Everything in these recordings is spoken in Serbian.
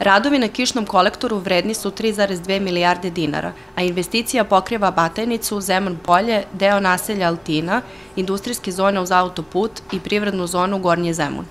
Radovi na kišnom kolektoru vredni su 3,2 milijarde dinara, a investicija pokriva Batajnicu, Zemun polje, deo naselja Altina, industrijske zone uz autoput i privrednu zonu Gornje Zemun.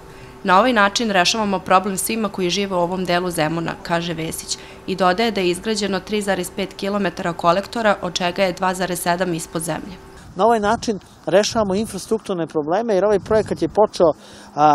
Na ovaj način rešavamo problem svima koji žive u ovom delu Zemuna, kaže Vesić, i dodaje da je izgrađeno 3,5 km kolektora, od čega je 2,7 ispod zemlje. Na ovaj način rešavamo infrastrukturne probleme, jer ovaj projekat je počeo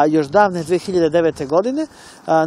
još davne 2009. godine.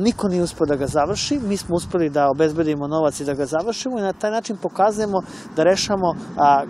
niko nije uspio da ga završi. Mi smo uspeli da obezbedimo novac i da ga završimo i na taj način pokazujemo da rešamo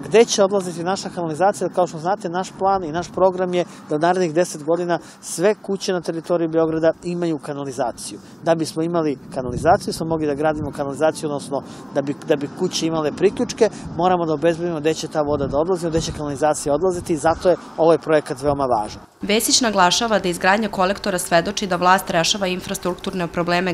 gde će odlaziti naša kanalizacija. Kao što znate, naš plan i naš program je da u narednih 10 godina sve kuće na teritoriji Beograda imaju kanalizaciju. Da bismo imali kanalizaciju, smo mogli da gradimo kanalizaciju, odnosno da bi, da bi kuće imale priključke, moramo da obezbedimo gde će ta voda da odlazi, gde će kanalizacija odlaziti i zato je ovaj projekat veoma važan. Vesić naglašava da izgradnja kolektora svedoči da vlast rešava infrastrukturne probleme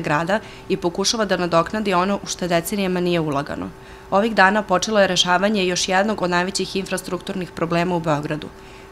grada i pokušava da nadoknadi ono u što decenijama nije ulagano. Ovih dana počelo je rešavanje još jednog od najvećih infrastrukturnih problema u Beogradu.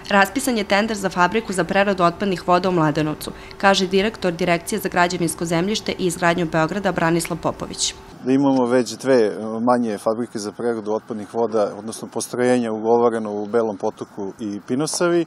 Raspisan je tender za fabriku za preradu otpadnih voda u Mladenovcu, kaže direktor Direkcije za građevinsko zemljište i izgradnju Beograda Branislav Popović. Da imamo već dve manje fabrike za preradu otpadnih voda, odnosno postrojenja ugovoreno u Belom potoku i Pinosavi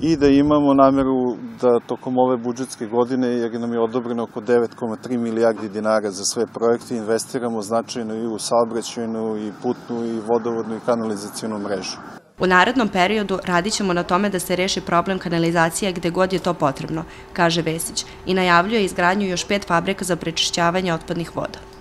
i da imamo nameru da tokom ove budžetske godine, jer nam je odobreno oko 9,3 milijardi dinara za sve projekte, investiramo značajno i u saobraćajnu, i putnu, i vodovodnu, i kanalizacijonu mrežu. U narednom periodu radit ćemo na tome da se reši problem kanalizacije gde god je to potrebno, kaže Vesić, i najavljuje izgradnju još pet fabrika za prečišćavanje otpadnih voda.